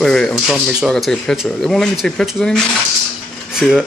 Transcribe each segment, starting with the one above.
Wait, wait, I'm trying to make sure I gotta take a picture. They won't let me take pictures anymore. See that?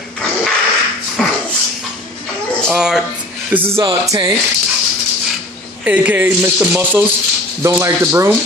Alright, this is uh Tank, aka Mr. Muscles. Don't like the broom.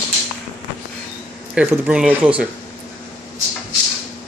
Here, put the broom a little closer.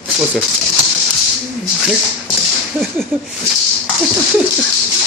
Closer. Nick.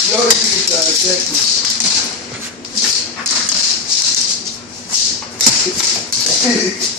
Yo, you can try to check me. Okay,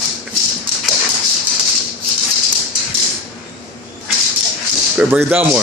bring it down more.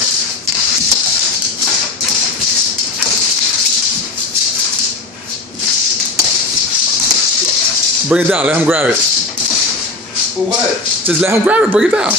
Bring it down. Let him grab it. For what? Just let him grab it. Bring it down.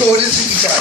Oh, this nigga got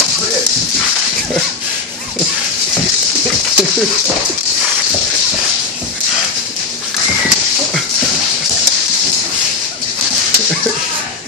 grip.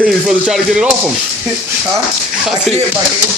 You're supposed to try to get it off him. Huh? I can't, my hand.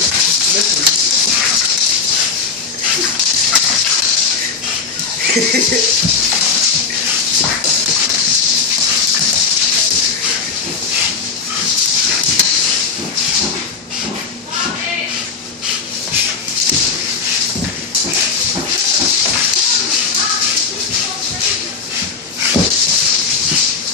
Listen.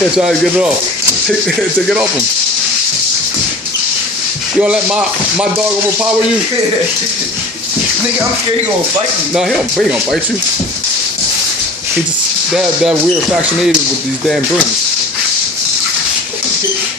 Try to get it off. Take, take it off him. You gonna let my, my dog overpower you? Nigga, I'm scared he gonna fight me. No, he don't, he don't bite you. He just that that weird fascinated with these damn brooms.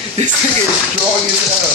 This nigga is strong as hell.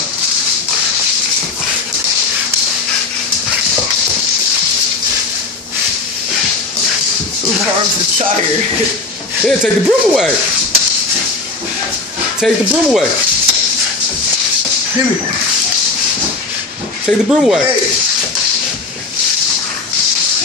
Who harms the tire? Here, take the broom away. Take the broom away. Give me. Take the broom away. Hey,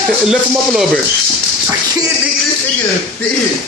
Here, Lift him up a little bit. I can't, nigga. This nigga big.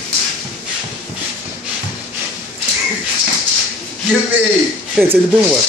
Give me. Here, take the broom away.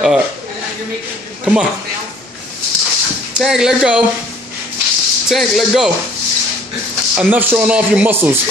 Uh, come on. Tank, let go. Tank, let go. Enough showing off your muscles.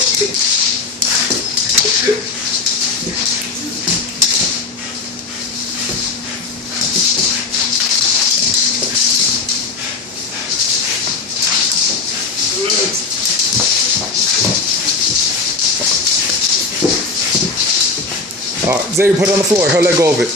All right, Xavier, put it on the floor. He'll let go of it.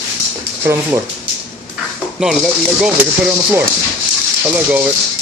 Put it on the floor. No, let, let go of it. Put it on the floor. Let go of it.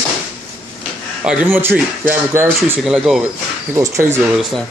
All right, give him a treat. Grab a, grab a treat so he can let go of it. He goes crazy over this thing.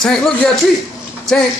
Tank, look, you got a treat. Tank,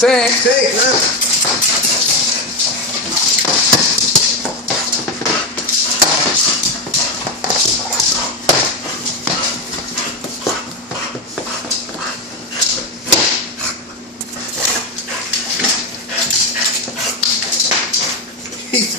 Tank. Take,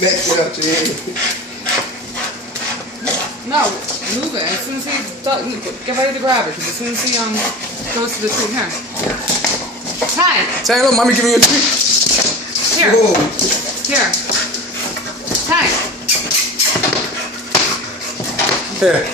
look. He smacked it up to him. No, move it. As soon as he does, get ready to grab it. Because as soon as he um goes to the tree, here. Tank, Tank, look, mommy give me a treat. here, Whoa. here. Tank, Here.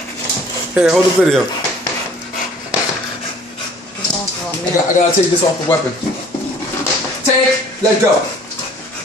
Here, hold the video. I, got, I gotta take this off the weapon. Tank, let go.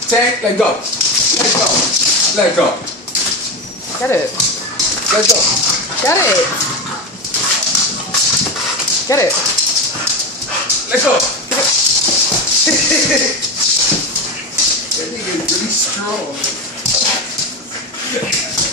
Tank. Let go. Let go. get it, Let go. get it, get it. Let go. That nigga is really strong.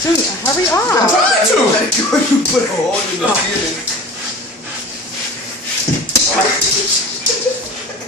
Dude, hurry up. Try to. Let go, you put a hole in the oh. ceiling.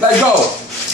Let go.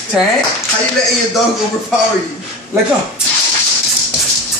Tank, How you letting your dog overpower you? let go.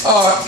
Alright.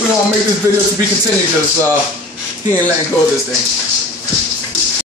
We're gonna make this video to be continued because uh, he ain't letting go of this thing.